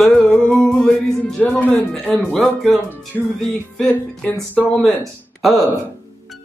Hello, ladies and gentlemen, and welcome to the fifth installment of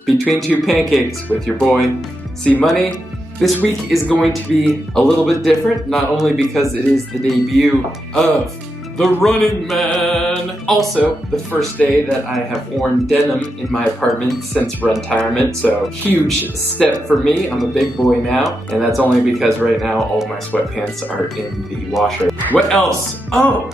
Between Two Pancakes with your boy, C Money. This week is going to be a little bit different, not only because it is the debut of the Running Man. Also, the first day that I have worn denim in my apartment since retirement, so huge step for me. I'm a big boy now, and that's only because right now all of my sweatpants are in the washer. What else? Oh,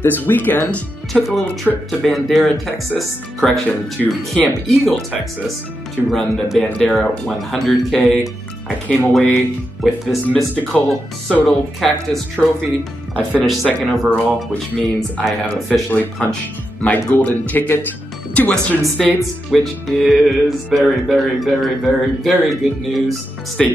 this weekend took a little trip to Bandera, Texas, correction, to Camp Eagle, Texas, to run the Bandera 100K. I came away with this mystical Sotol Cactus trophy. I finished second overall, which means I have officially punched my golden ticket to Western States, which is very, very, very, very, very good news. Stay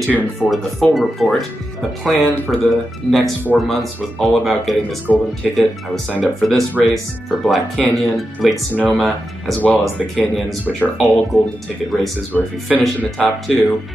tuned for the full report. The plan for the next four months was all about getting this golden ticket. I was signed up for this race, for Black Canyon, Lake Sonoma, as well as the canyons, which are all golden ticket races where if you finish in the top two,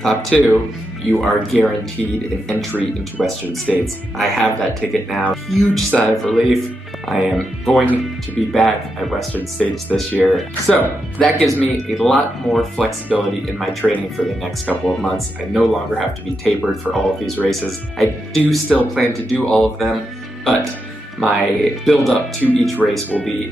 top two, you are guaranteed an entry into Western States. I have that ticket now. Huge sigh of relief. I am going to be back at Western States this year. So that gives me a lot more flexibility in my training for the next couple of months. I no longer have to be tapered for all of these races. I do still plan to do all of them, but my build up to each race will be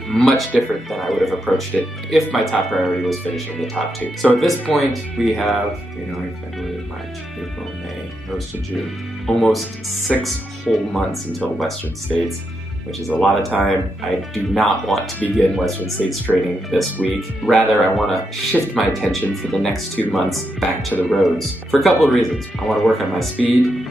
much different than I would have approached it if my top priority was finishing the top two. So at this point, we have January, February, March, April, May, most of June, almost six whole months until Western States which is a lot of time. I do not want to begin Western States training this week. Rather, I want to shift my attention for the next two months back to the roads for a couple of reasons. I want to work on my speed. I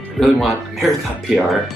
really want marathon PR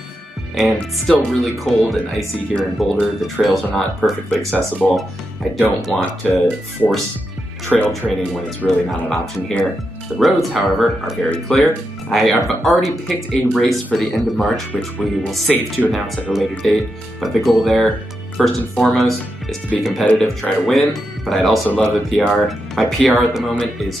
and it's still really cold and icy here in Boulder. The trails are not perfectly accessible. I don't want to force trail training when it's really not an option here. The roads, however, are very clear. I have already picked a race for the end of March, which we will save to announce at a later date, but the goal there, first and foremost, is to be competitive, try to win, but I'd also love the PR. My PR at the moment is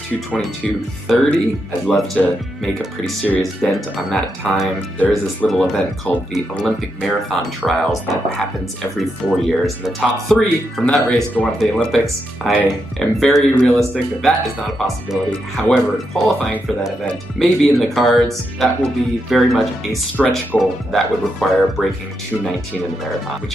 222.30. I'd love to make a pretty serious dent on that time. There is this little event called the Olympic Marathon Trials that happens every four years, and the top three from that race go on to the Olympics. I am very realistic that that is not a possibility. However, qualifying for that event may be in the cards. That will be very much a stretch goal that would require breaking 219 in the marathon, which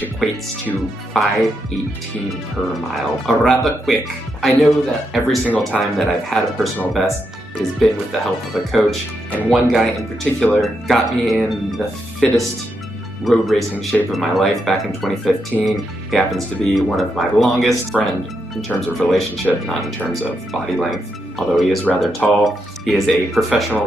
equates to 518 per mile, rather quick. I know that every single time that I've had a personal best, it has been with the help of a coach, and one guy in particular got me in the fittest road racing shape of my life back in 2015. He happens to be one of my longest friend in terms of relationship, not in terms of body length. Although he is rather tall, he is a professional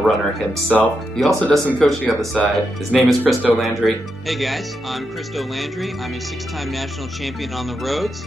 runner himself. He also does some coaching on the side. His name is Christo Landry. Hey guys, I'm Christo Landry. I'm a six-time national champion on the roads,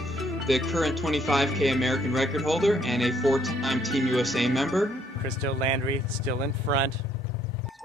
the current 25K American record holder, and a four-time Team USA member. Christo Landry still in front.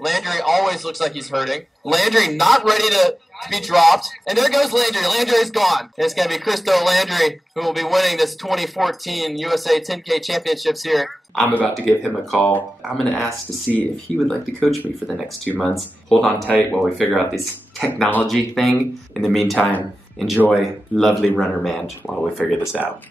Landry always looks like he's hurting. Landry not ready to, to be dropped. And there goes Landry. Landry is gone. And it's going to be Christo Landry who will be winning this 2014 USA 10K Championships here. I'm about to give him a call. I'm going to ask to see if he would like to coach me for the next two months. Hold on tight while we figure out this technology thing. In the meantime, enjoy Lovely Runner Man while we figure this out.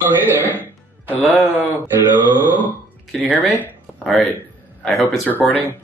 Oh, hey there. Hello. Hello. Can you hear me? All right. I hope it's recording.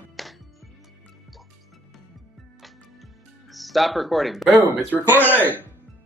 Stop recording. Boom, it's recording.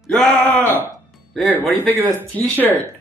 Yeah! Dude, what do you think of this t-shirt?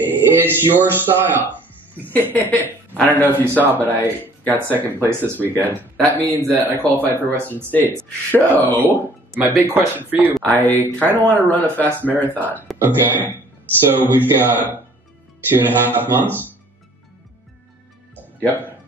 It's your style. I don't know if you saw, but I got second place this weekend. That means that I qualified for Western States. So, my big question for you, I kind of want to run a fast marathon. Okay. So we've got two and a half months. Yep.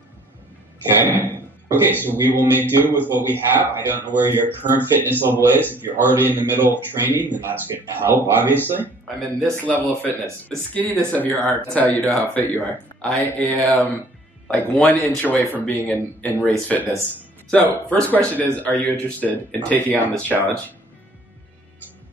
Okay. Okay, so we will make do with what we have. I don't know where your current fitness level is. If you're already in the middle of training, then that's going to help, obviously. I'm in this level of fitness. The skinniness of your arm, that's how you know how fit you are. I am like one inch away from being in, in race fitness. So, first question is Are you interested in taking on this challenge?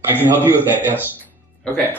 I can help you with that, yes. Okay,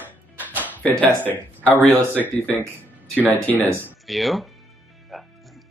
fantastic. How realistic do you think 219 is? For you?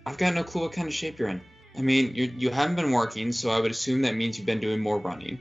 I've got no clue what kind of shape you're in. I mean, you you haven't been working, so I would assume that means you've been doing more running.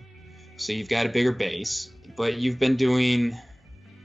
So you've got a bigger base, but you've been doing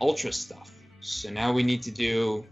ultra stuff. So now we need to do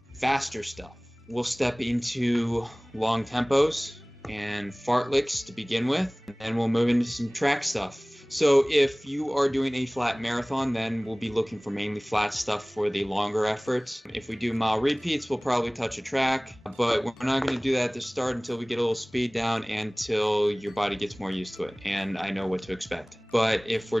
faster stuff. We'll step into long tempos and fartleks to begin with, and then we'll move into some track stuff. So if you are doing a flat marathon, then we'll be looking for mainly flat stuff for the longer efforts. If we do mile repeats, we'll probably touch a track, but we're not going to do that at the start until we get a little speed down until your body gets more used to it and I know what to expect. But if we're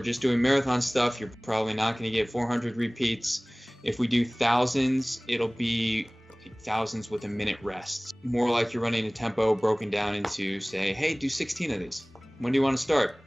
just doing marathon stuff, you're probably not going to get 400 repeats. If we do thousands, it'll be thousands with a minute rest. More like you're running a tempo broken down into, say, hey, do 16 of these. When do you want to start?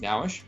Nowish.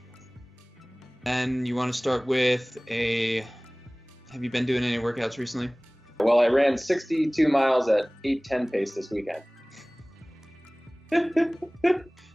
And you want to start with a. Have you been doing any workouts recently? Well, I ran 62 miles at 8:10 pace this weekend.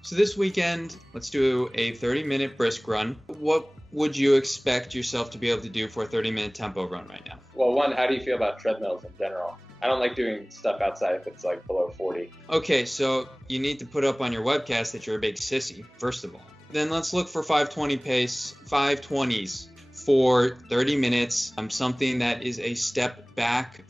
so this weekend, let's do a 30-minute brisk run. What would you expect yourself to be able to do for a 30-minute tempo run right now? Well, one, how do you feel about treadmills in general? I don't like doing stuff outside if it's like below 40. Okay, so you need to put up on your webcast that you're a big sissy, first of all. Then let's look for 520 pace, 520s for 30 minutes. Um, something that is a step back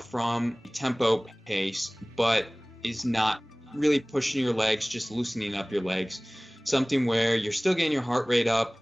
from tempo pace, but is not really pushing your legs, just loosening up your legs. Something where you're still getting your heart rate up,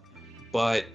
but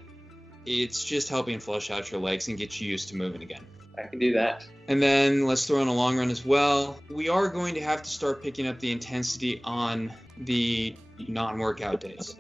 it's just helping flush out your legs and get you used to moving again. I can do that. And then let's throw in a long run as well. We are going to have to start picking up the intensity on the non workout days.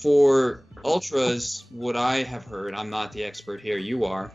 For ultras, what I have heard, I'm not the expert here, you are,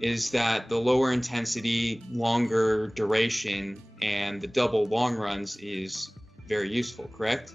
is that the lower intensity, longer duration, and the double long runs is very useful, correct?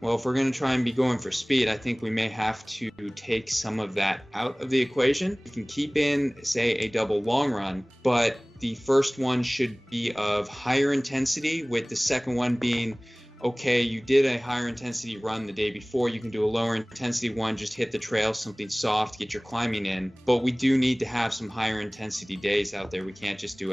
Well, if we're going to try and be going for speed, I think we may have to take some of that out of the equation. We can keep in, say, a double long run, but the first one should be of higher intensity, with the second one being okay, you did a higher intensity run the day before, you can do a lower intensity one, just hit the trail, something soft, get your climbing in. But we do need to have some higher intensity days out there. We can't just do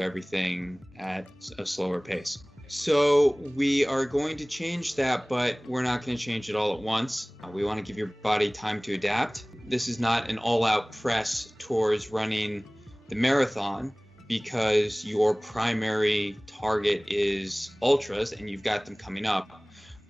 everything at a slower pace. So we are going to change that, but we're not going to change it all at once. Uh, we want to give your body time to adapt. This is not an all out press towards running the marathon because your primary target is ultras and you've got them coming up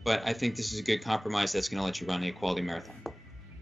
but I think this is a good compromise that's going to let you run a quality marathon.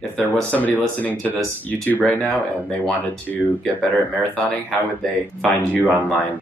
If there was somebody listening to this YouTube right now and they wanted to get better at marathoning, how would they find you online?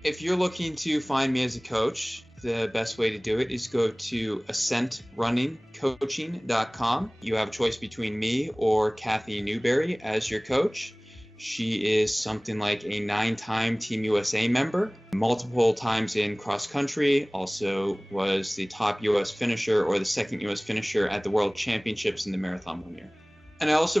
If you're looking to find me as a coach, the best way to do it is go to ascentrunningcoaching.com. You have a choice between me or Kathy Newberry as your coach. She is something like a nine time Team USA member, multiple times in cross country, also was the top US finisher or the second US finisher at the World Championships in the marathon one year. And I also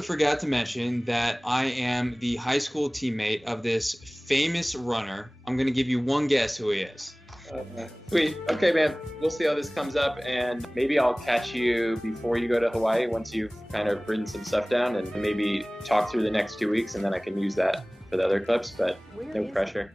forgot to mention that I am the high school teammate of this famous runner. I'm going to give you one guess who he is. Uh, sweet. Okay, man. We'll see how this comes up, and maybe I'll catch you before you go to Hawaii once you've kind of written some stuff down, and maybe talk through the next two weeks, and then I can use that for the other clips. But no pressure.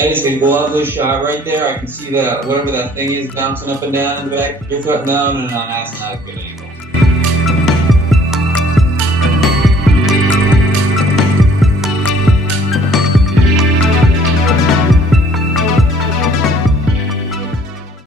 A lovely shot right there. I can see that whatever that thing is bouncing up and down in the back of your foot. No, no, no, that's not a good angle.